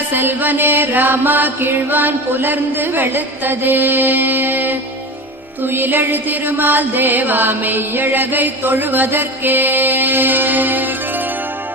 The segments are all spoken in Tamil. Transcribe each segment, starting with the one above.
செல்வனே ராமா கிழ்வான் புலர்ந்து வெளுத்ததே. துயிலழு திருமால் தேவா மெய்யழகை தொழுவதற்கே.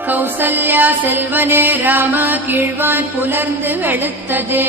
கௌசல்யா செல்வனே ராமா கீழ்வான் புலர்ந்து வெளுத்ததே.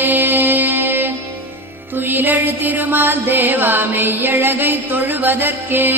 துயிலழு திருமால் தேவா மெய்யழகை தொழுவதற்கே.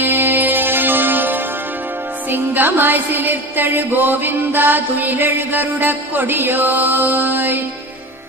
சிங்கமாய் சிலிர்த்தழு கோவிந்தா துயிலழு கருடக் கொடியோய்.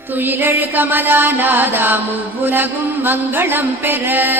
துயிலழு கமலாநாதா முவ்வுலகும் மங்களம் பெற.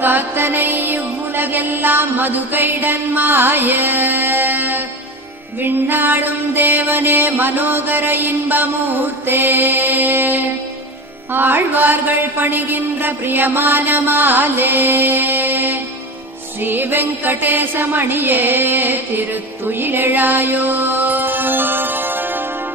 காத்தனை இவ்வுலகெல்லாம் மதுகைடன் மாய. விண்ணாடும் தேவனே மனோகர இன்பமூர்த்தே. ஆழ்வார்கள் பணிகின்ற பிரியமான மாலே. ஸ்ரீ வெங்கடேசமணியே திருத்துயிலெழாயோ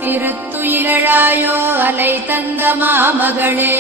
திருத்துயிலெழாயோ அலை தந்த மாமகளே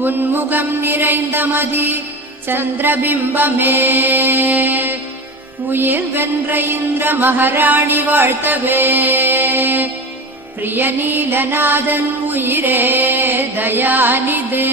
உன்முகம் நிறைந்த மதி சந்திரபிம்பமே உயிர் வென்ற இந்திர மகாராணி வாழ்த்தவே பிரிய நீலநாதன் உயிரே தயாநிதே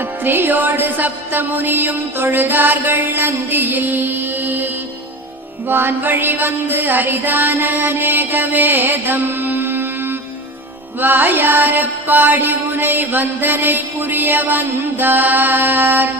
அத்ரியோடு சப்தமுனியும் தொழுதார்கள் நந்தியில். வான்வழி வந்து அரிதான அநேக வேதம். வாயாரப் பாடி உனை வந்தனை புரிய வந்தார்.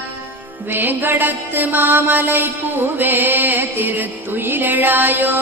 வேங்கடத்து மாமலை பூவே திருத்துயிலெழாயோ.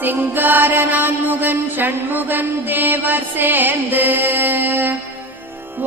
சிங்கார நான்முகன் ஷண்முகன் தேவர் சேர்ந்து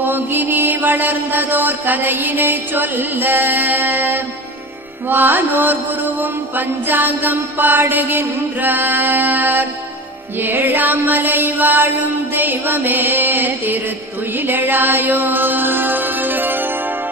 ஓங்கினி வளர்ந்ததோர் கதையினை சொல்ல. வானோர் குருவும் பஞ்சாங்கம் பாடுகின்றார். ஏழாம் மலை வாழும் தெய்வமே திருத்துயிலெழாயோ.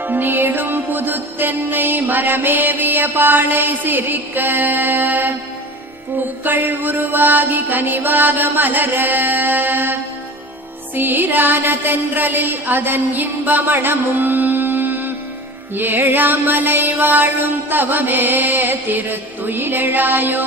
நீடும் புதுத்தென்னை மரமேவிய பாளை சிரிக்க. பூக்கள் உருவாகி கனிவாக மலர. சீரான தென்றலில் அதன் இன்பமணமும் ஏழாம் மலை வாழும் தவமே திருத்துயிலெழாயோ.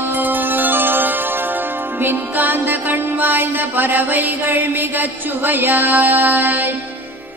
மின்காந்த கண் வாய்ந்த பறவைகள் மிகச் சுவையாய்.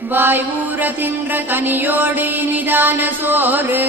வாய்வூர தின்ற கனியோடு இனிதான சோறு.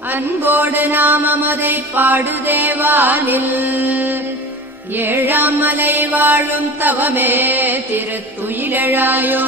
அன்போடு நாமமதை பாடுதேவானில் ஏழாம் மலை வாழும் தவமே திருத்துயிலழாயோ.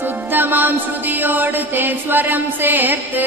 சுத்தமாம் ஸ்ருதியோடு தேஸ்வரம் சேர்த்து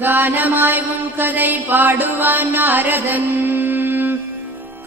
கானமாய் உன் கதை பாடுவான் நாரதன்.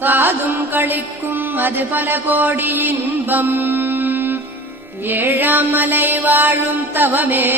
காதும் களிக்கும் அது பல கோடி இன்பம். ஏழாம் மலை வாழும் தவமே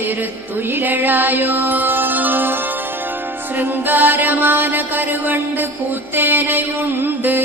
திருத்துயிலழாயோ. சிருங்காரமான கருவண்டு பூத்தேனை உண்டு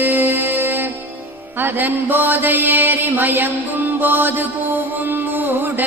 அதன் போதையேறி மயங்கும் போது பூவும் மூட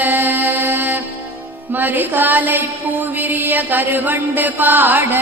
மறுகாலை பூவிரிய கருவண்டு பாட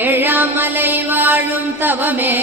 ஏழாமலை வாழும் தவமே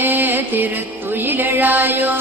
திருத்துயிலழாயோ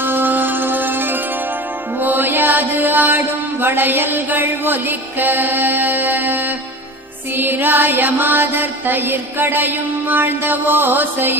ஓயாது ஆடும் வளையல்கள் ஒலிக்க சீராய மாதர் தயிர்கடையும் ஆழ்ந்த ஓசை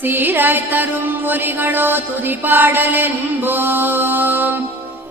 சீராய் தரும் ஒலிகளோ துதிப்பாடல் என்போம்.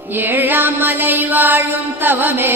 ஏழாம் மலை வாழும் தவமே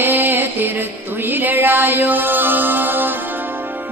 திருத்துயிலெழாயோ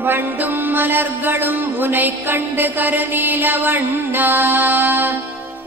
வண்டும் மலர்களும் உனை கண்டு கருநீல வண்ணா.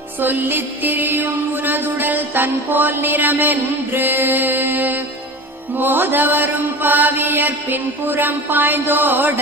சொல்லித் திரியும் உனதுடல் தன் போல் நிறமென்று. மோதவரும் பாவியர் பின்புறம் பாய்ந்தோட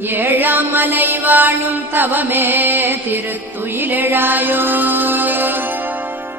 ஏழாம் மலை வாழும் தவமே திருத்துயிலெழாயோ.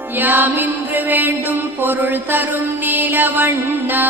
யாமின்று வேண்டும் பொருள் தரும் நீலவண்ணா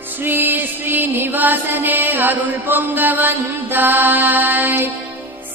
ஸ்ரீ ஸ்ரீனிவாசனே அருள் பொங்க வந்தாய்.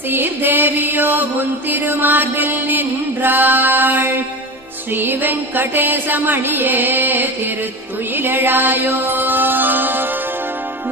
சீர்தேவியோ உன் திருமார்பில் நின்றாள். ஸ்ரீ வெங்கடேசமணியே திருத்துயிலெழாயோ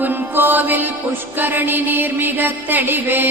உன் கோவில் புஷ்கரணி நீர் மிகத் தெளிவே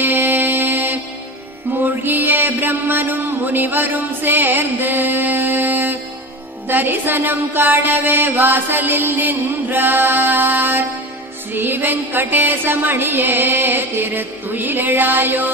மூழ்கியே பிரம்மனும் முனிவரும் சேர்ந்து தரிசனம் காணவே வாசலில் நின்றார் ஸ்ரீ வெங்கடேசமணியே திருத்துயிலெழாயோ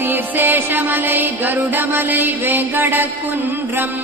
சீர்சேஷமலை கருடமலை வேங்கடக்குன்றம்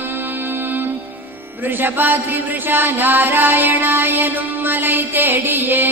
விஷபாத்ரி விஷா நாராயணாயனும் மலை தேடியே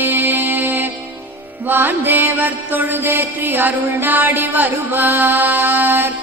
வான்தேவர் தொழுதேற்றி அருள் நாடி வருவார்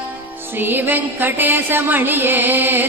ஸ்ரீ வெங்கடேசமணியே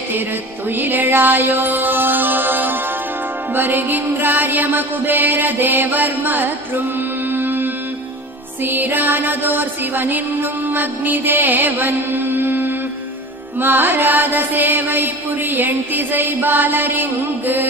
திருத்துயிலெழாயோ வருகின்றார் யமகுபேர தேவர் மற்றும் சீரானதோர் சிவனின்னும் அக்னி தேவன் மாறாத சேவை புரியன் திசை பாலரிங்கு.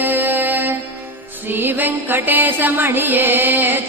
ஸ்ரீ வெங்கடேசமணியே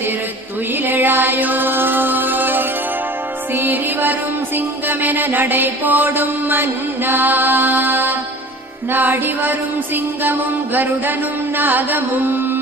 திருத்துயிலெழாயோ. சீறி வரும் சிங்கமென நடை போடும் மன்னா. நாடி வரும் சிங்கமும் கருடனும் நாகமும்.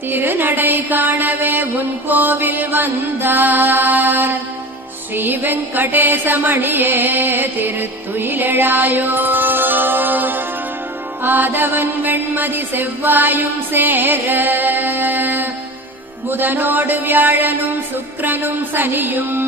திருநடை காணவே உன் கோவில் வந்தார். ஸ்ரீ வெங்கடேசமணியே திருத்துயிலெழாயோ. ஆதவன் வெண்மதி செவ்வாயும் சேர. புதனோடு வியாழனும் சுக்கரனும் சனியும்.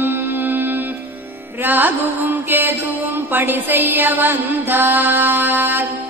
ராகுவும் கேதுவும் பணி செய்ய வந்தார்.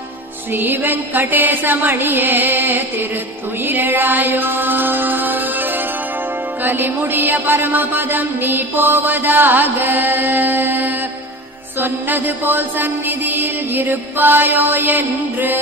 ஸ்ரீ வெங்கடேசமணியே திருத்துயிலெழாயோ கலிமுடிய பரமபதம் நீ போவதாக சொன்னது போல் சந்நிதியில் இருப்பாயோ என்று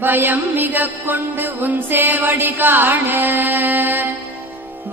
பயம் மிக கொண்டு உன் சேவடி காண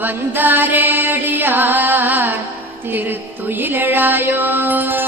வந்தாரேடியார் அடியார்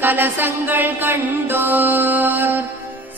கலசங்கள் கண்டோர்.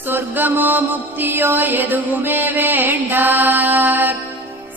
சொர்க்கமோ முக்தியோ எதுவுமே வேண்டார்.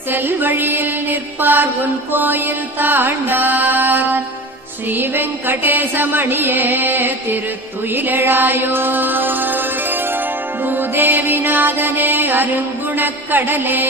செல்வழியில் நிற்பார் உன் கோயில் தாண்டார். ஸ்ரீ வெங்கடேசமணியே திருத்துயிலழாயோ. பூதேவிநாதனே அருங்குணக்கடலே.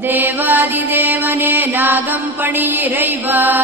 தேவாதிதேவனே நாகம் பணி இறைவா.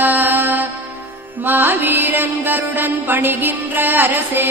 மாவீரன் கருடன் பணிகின்ற அரசே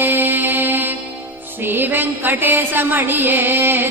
ஸ்ரீ வெங்கடேசமணியே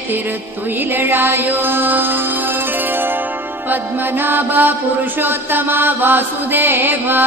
திருத்துயிலெழாயோ பத்மநாபா புருஷோத்தமா வாசுதேவா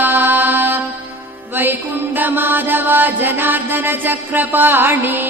வைகுண்ட மாதவா ஜனார்தன சக்கரபாணி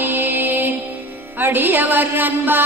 அடியவர் அன்பா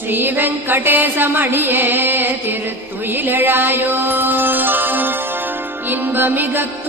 உன் பொற்பாதம் பாரிஜாதம் ஸ்ரீ வெங்கடேசமணியே திருத்துயிலெழாயோ. இன்பமிகத்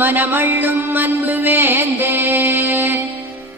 மனமள்ளும் அன்பு வேந்தே.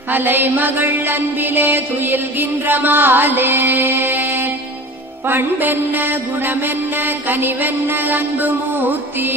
அலைமகள் அன்பிலே துயில்கின்ற மாலே. பண்பென்ன குணமென்ன கனிவென்ன அன்பு மூர்த்தி.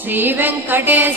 ஸ்ரீ வெங்கடேசமணியே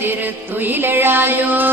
திருத்துயிலழாயோ.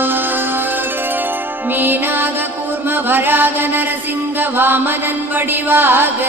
மீனாக கூர்ம வராக நரசிங்க வாமனன் வடிவாக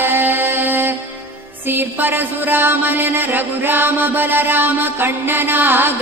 சீர்பரசுராமனென ரகுராம பலராம கண்ணனாக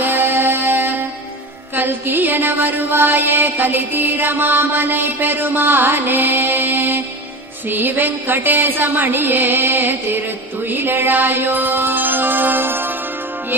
கல்கியன வருவாயே கலிதீர மாமலை பெருமானே ஸ்ரீ வெங்கடேசமணியே திருத்துயிலெழாயோ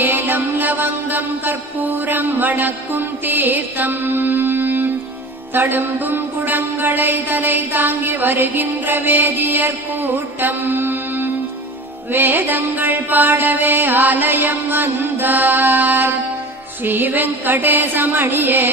ஏலம் லவங்கம் கற்பூரம் வணக்கும் தீர்த்தம் தழும்பும் குடங்களை தலை தாங்கி வருகின்ற வேதியர் கூட்டம் வேதங்கள் பாடவே ஆலயம் வந்தார் ஸ்ரீ வெங்கடேசமணியே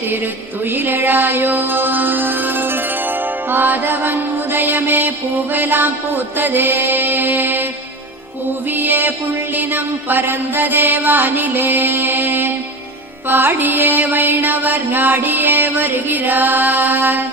திருத்துயிலெழாயோ ஆதவன் உதயமே பூவெலாம் பூத்ததே பூவியே புள்ளினம் பரந்ததே வானிலே பாடியே வைணவர் நாடியே வருகிறார்.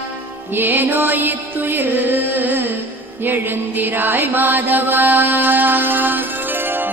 ஏனோ இத்துயில் எழுந்திராய் மாதவா.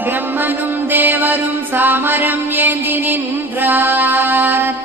பிரம்மனும் தேவரும் சாமரம் ஏந்தி நின்றார்.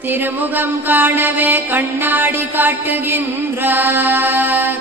திருமுகம் காணவே கண்ணாடி காட்டுகின்றார்.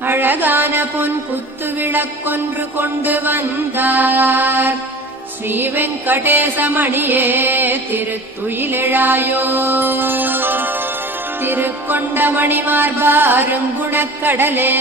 அழகான பொன் குத்து விளக்கொன்று கொண்டு வந்தார். ஸ்ரீ வெங்கடேசமணியே திருத்துயிலெழாயோ. திருக்கொண்டமணி மார்பாருங்குணக்கடலே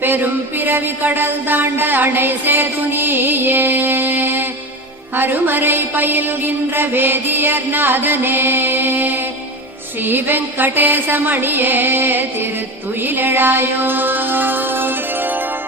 பெரும் பிறவி கடல் தாண்ட அணை சேது அருமறை பயில்கின்ற வேதியர் நாதனே. ஸ்ரீ வெங்கடேசமணியே திருத்துயிலெழாயோ.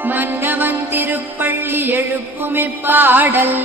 மன்னவன் திருப்பள்ளி எழுப்புமிப்பாடல்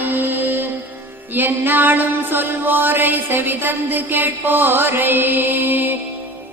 என்னாலும் சொல்வோரை செவிதந்து கேட்போரை.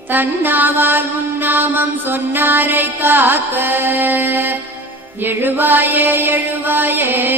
தன்னாவால் உன்னாமம் சொன்னாரை காக்க. எழுவாயே எழுவாயே.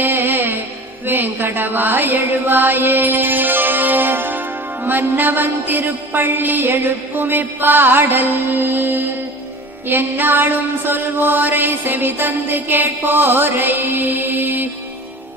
வேங்கடவா எழுவாயே. மன்னவன் திருப்பள்ளி எழுப்புமிப்பாடல் எந்நாளும் சொல்வோரை செவி தந்து கேட்போரை.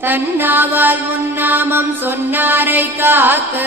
தன்னாவால் உன்னாமம் சொன்னாரை காக்க.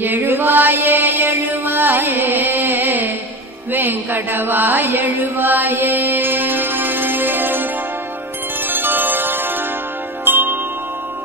எழுவாயே எழுவாயே. வேங்கடவா எழுவாயே.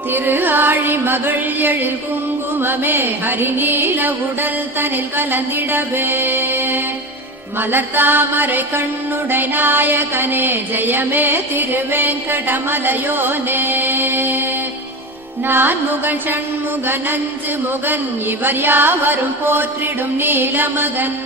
திரு ஆழி மகள் எழில் குங்குமமே ஹரிநீல உடல் தனில் கலந்திடவே. மலர்தாமரை கண்ணுடை நாயகனே ஜெயமே திருவேங்கடமலையோனே. நான் முகன் ஷண்முக நஞ்சு முகன் இவர் யாவரும் போற்றிடும் நீலமகன்.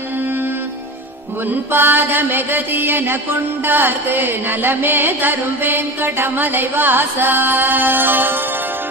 முன்பாத மெகதியன கொண்டார்க்கு நலமே தரும் வேங்கடமலை வாசா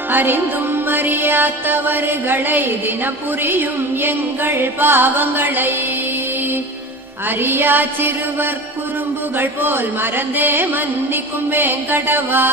அறிந்தும் அறியாத்தவர்களை தின புரியும் எங்கள் பாவங்களை. அறியா சிறுவர் குறும்புகள் போல் மறந்தே மன்னிக்கும் வேங்கடவா.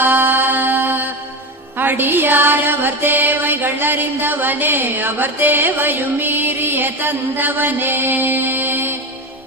அடியார் அவர் தேவைகள் அறிந்தவனே அவர் தேவையும் மீறிய தந்தவனே.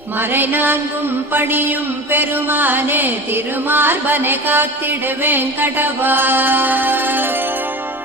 மறை நான்கும் பணியும் பெருமானே திருமார்பனை காத்திடு வேங்கடவா.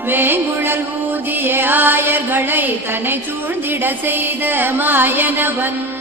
வேங்குழல் ஊதிய ஆயர்களை தன்னை சூழ்ந்திட செய்த மாயனவன்.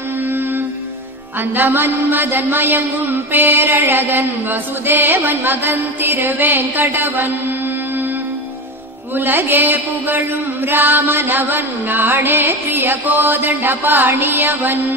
அந்த மன்மதன் மயங்கும் பேரழகன் வசுதேவன் மகன் திருவேங்கடவன் உலகே புகழும் ராமனவன் நாடேற்றிய கோதண்ட பாணியவன்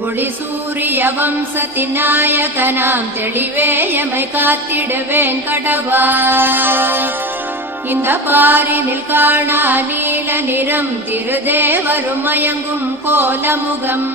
ஒளி சூரிய வம்சத்தின் நாயகனாம் தெளிவேயமை காத்திடுவேன் கடவா இந்த பாரினில் காணா நீல நிறம் திருதேவரும் மயங்கும் கோலமுகம்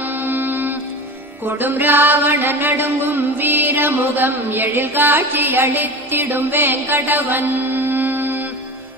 கொடும் ராவண நடுங்கும் வீரமுகம் எழில் காட்சி அளித்திடும் வேங்கடவன்.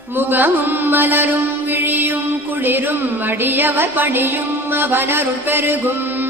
முகமும் மலரும் விழியும் குளிரும் அடியவர் பணியும் அவனருள் பெருகும்.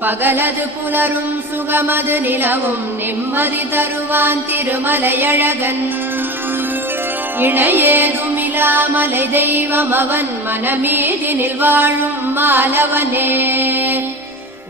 பகலது புலரும் சுகமது நிலவும் நிம்மதி தருவான் திருமலையழகன். இணையேதுமிலாமலை தெய்வம் அவன் மனமீதினில் வாழும் மாலவனே.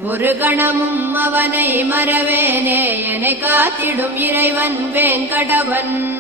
ஒரு கணமும் அவனை மறவேனே. என காத்திடும் இறைவன் வேங்கடவன்.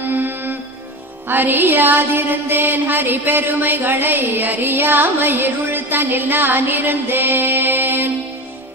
அறியாதிருந்தேன் ஹரி பெருமைகளை அறியாமையிருள் தனில் நான் இருந்தேன்.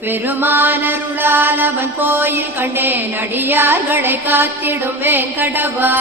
பெருமானருளால் அவன் கோயில் கண்டேன். அடியார்களை காத்திடும் வேங்கடவா.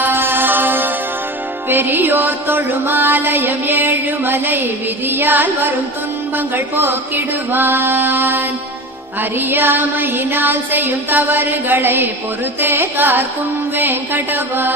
பெரியோர் தொழுமாலயம் ஏழுமலை விதியால் வரும் துன்பங்கள் போக்கிடுவான். அறியாமையினால் செய்யும் தவறுகளை பொறுத்தே காக்கும் வேங்கடவா.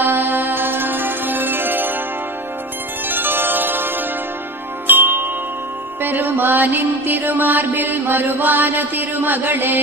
பெருமானின் திருமார்பில் மறுவான திருமகளே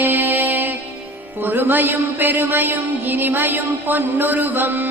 பொறுமையும் பெருமையும் இனிமையும் பொன்னுருவம்.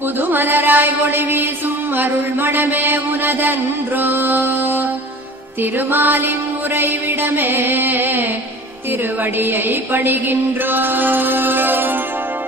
புதுமலராய் ஒளி வீசும் அருள்மணமே உனதன்றோ. திருமாலின் உறைவிடமே திருவடியை பணிகின்றோ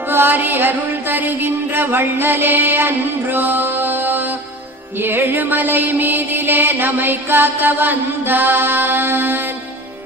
வாரி அருள் தருகின்ற வள்ளலே அன்றோ ஏழுமலை மீதிலே நம்மை காக்க வந்தான்.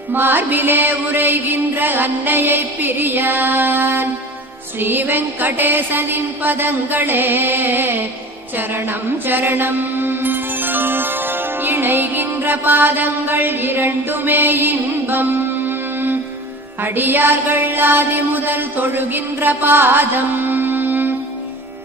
மார்பிலே உரைகின்ற அன்னையை பிரியான். ஸ்ரீ வெங்கடேசனின் பதங்களே சரணம் சரணம். இணைகின்ற பாதங்கள் இரண்டுமே இன்பம். அடியார்கள் ஆதி முதல் தொழுகின்ற பாதம்.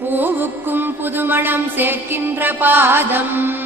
பூவுக்கும் புதுமணம் சேர்க்கின்ற பாதம்.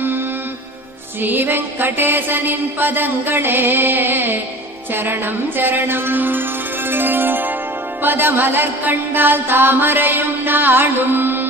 ஸ்ரீ வெங்கடேசனின் பதங்களே சரணம் சரணம். பதமலர் கண்டால் தாமரையும் நாடும்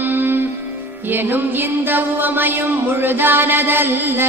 எனும் இந்த உவமையும் முழுதானதல்ல.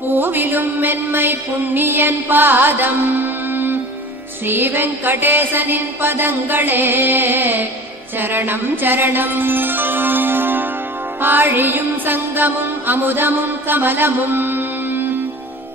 பூவிலும் மென்மை புண்ணியன் பாதம் ஸ்ரீ வெங்கடேசனின் பதங்களே சரணம் சரணம் ஆழியும் சங்கமும் அமுதமும் கமலமும்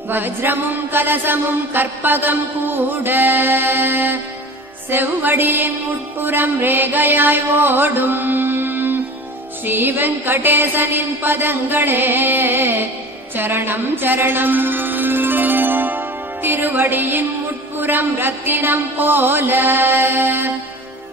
வஜ்ரமும் கலசமும் கற்பகம் கூட செவ்வடியின் உட்புறம் ரேகையாய் ஓடும் ஸ்ரீ வெங்கடேசனின் பதங்களே சரணம் சரணம் திருவடியின் உட்புறம் ரத்தினம் போல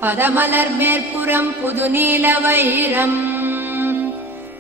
பதமலர் மேற்புறம் புதுநீல வைரம்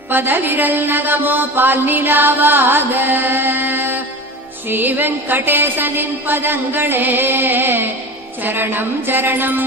பதவிரல் நகமோ பால் நிலாவாக ஸ்ரீ வெங்கடேசனின் பதங்களே சரணம் சரணம்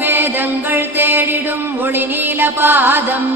வேதங்கள் தேடிடும் ஒளி நீல பாதம்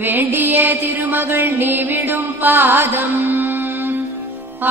வேண்டிய திருமகள் நீவிடும் பாதம்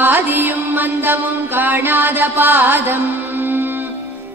ஆதியும் மந்தமும் காணாத பாதம்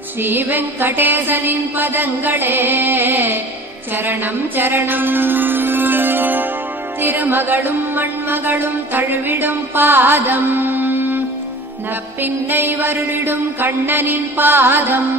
ஸ்ரீ வெங்கடேசனின் பதங்களே சரணம் சரணம் திருமகளும் மண்மகளும் தழுவிடும் பாதம் நப்பின்னை வருடிடும் கண்ணனின் பாதம்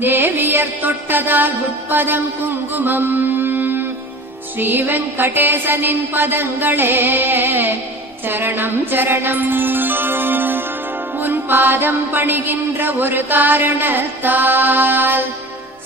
தேவியர் தொட்டதால் உட்பதம் குங்குமம் ஸ்ரீ வெங்கடேசனின் பதங்களே. சரணம் சரணம். உன் பாதம் பணிகின்ற ஒரு காரணத்தால்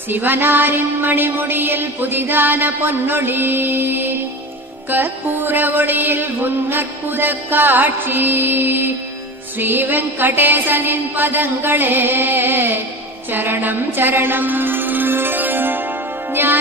சிவனாரின் மணிமுடியில் புதிதான பொன்னொழி கற்பூர ஒளியில் உன்னற்புத காட்சி ஸ்ரீ வெங்கடேசனின் பதங்களே. சரணம் சரணம்.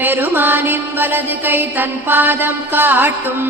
பெருமானின் வலது கை தன் பாதம் காட்டும்.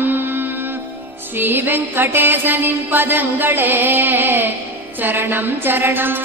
ஸ்ரீ வெங்கடேசனின் பதங்களே சரணம் சரணம்.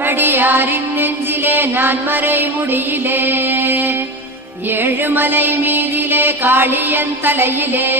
அடியாரின் நெஞ்சிலே நான் மறை முடியிலே ஏழுமலை மீதிலே காளியன் தலையிலே.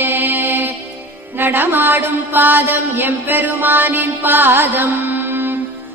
நடமாடும் பாதம் எம்பெருமானின் பாதம்.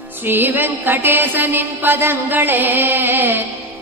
ஸ்ரீ வெங்கடேசனின் பதங்களே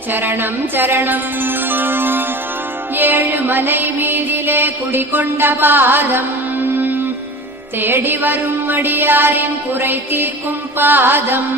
சரணம் சரணம் ஏழு மலை மீதிலே குடிகொண்ட பாதம் தேடி வரும் அடியாரின் குறை தீர்க்கும் பாதம்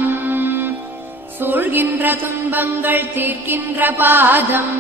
சூழ்கின்ற துன்பங்கள் தீர்க்கின்ற பாதம்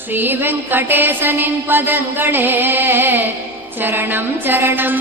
ஸ்ரீ வெங்கடேசனின் பதங்களே சரணம் சரணம்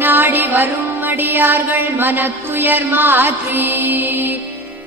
நாடி வரும் அடியார்கள் மனத்துயர் மாற்றி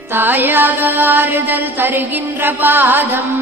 தாயாக ஆறுதல் தருகின்ற பாதம்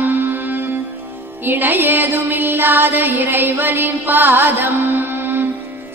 இணையேதுமில்லாத இறைவனின் பாதம்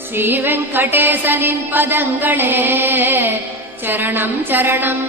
ஸ்ரீ வெங்கடேசனின் பதங்களே சரணம் சரணம்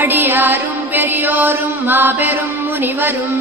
அடியாரும் பெரியோரும் மாபெரும் முனிவரும்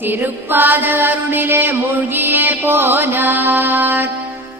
திருப்பாத அருணிலே மூழ்கியே போனார்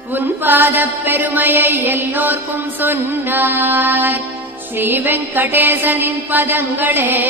உன் பாதப் பெருமையை எல்லோர்க்கும் சொன்னார். ஸ்ரீ வெங்கடேசனின் பதங்களே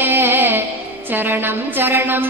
சரணம் சரணம்.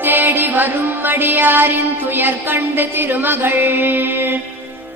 தேடி வரும் அடியாரின் துயர் கண்டு திருமகள்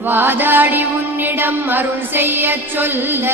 வாதாடி உன்னிடம் அருள் செய்யச் சொல்ல.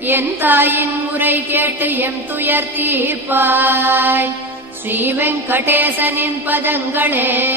என் தாயின் முறை கேட்டு எம் துயர் தீர்ப்பாய். ஸ்ரீ வெங்கடேசனின் பதங்களே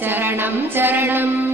சரணம் சரணம்.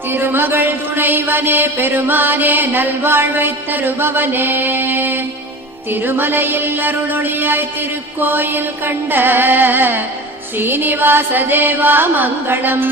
திருமகள் துணைவனே பெருமானே நல்வாழ்வை தருபவனே. திருமலையில் அருளொளியாய் திருக்கோயில் கண்ட ஸ்ரீனிவாச தேவா மங்களம்.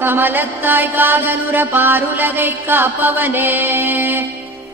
கமலத்தாய் காதலுற பாருலகை காப்பவனே.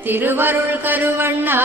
திருவருள் கருவண்ணா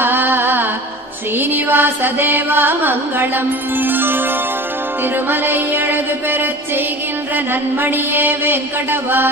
ஸ்ரீனிவாச தேவா மங்களம் திருமலை அழகு பெறச் செய்கின்ற நன்மணியே வெங்கடவா.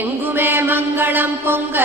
எங்குமே மங்களம் பொங்க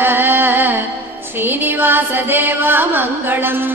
ஸ்ரீனிவாச தேவா மங்களம்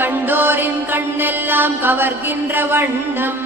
கண்டோரின் கண்ணெல்லாம் கவர்கின்ற வண்ணம்.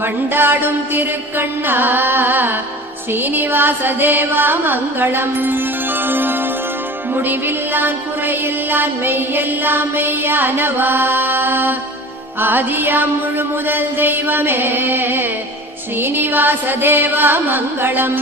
வண்டாடும் திருக்கண்ணா ஸ்ரீனிவாச தேவா மங்களம் முடிவில்லான் குறையில்லான் மெய்யெல்லாம் மெய்யானவா? ஆதியாம் முழு முதல் தெய்வமே ஸ்ரீனிவாச தேவா மங்களம்.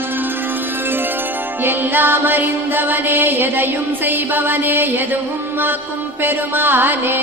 எல்லாம் அறிந்தவனே எதையும் செய்பவனே எதுவும் ஆக்கும் பெருமானே.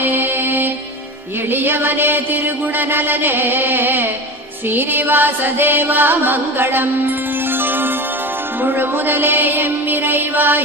எளியவனே திருகுணநலனே ஸ்ரீனிவாச தேவா மங்களம். முழு முதலே எம் இறைவா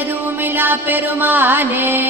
எதுவுமிலா பெருமானே.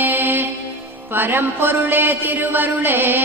பரம்பொருளே திருவருளே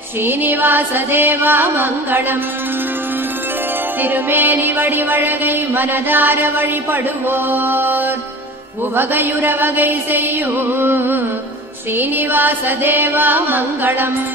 ஸ்ரீனிவாச தேவா மங்களம். திருமேனி வடிவழகை மனதார வழிபடுவோர். உவகையுறவகை செய்யும் ஸ்ரீனிவாச தேவா மங்களம்.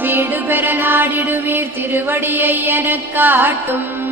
வீடு பெற நாடிடுவீர் திருவடியை எனக் காட்டும்.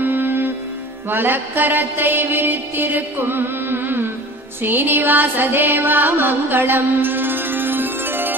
வலக்கரத்தை விரித்திருக்கும் ஸ்ரீனிவாச தேவா மங்களம்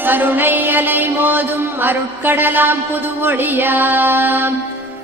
கருணை அலை மோதும் அருட்கடலாம் புது ஒளியாம்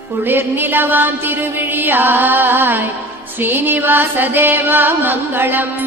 குளிர் நிலவாம் திருவிழியாய் ஸ்ரீனிவாச தேவா மங்களம்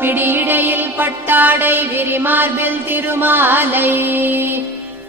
பிடியிடையில் பட்டாடை விரிமார்பில் திருமாலை.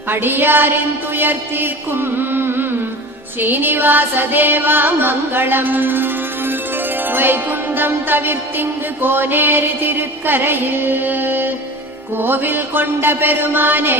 அடியாரின் துயர் ஸ்ரீனிவாசதேவா மங்களம் வைகுந்தம் தவிர்த்திங்கு கோனேறு திருக்கரையில் கோவில் கொண்ட பெருமானே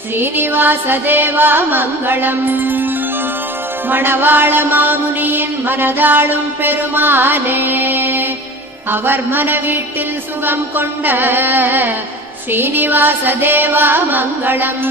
ஸ்ரீனிவாசதேவா மங்களம் மணவாள மாமுனியின் மனதாளும் பெருமானே அவர் மனவீட்டில் சுகம் கொண்ட ஸ்ரீனிவாசதேவா மங்களம்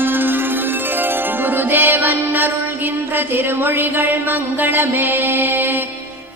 குருதேவன் அருள்கின்ற திருமொழிகள் மங்களமே.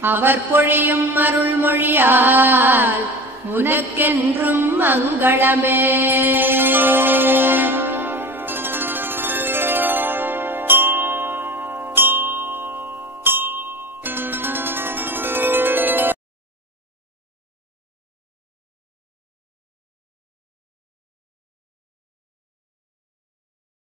அவர் பொழியும் அருள்மொழியால் உனக்கென்றும் மங்களமே.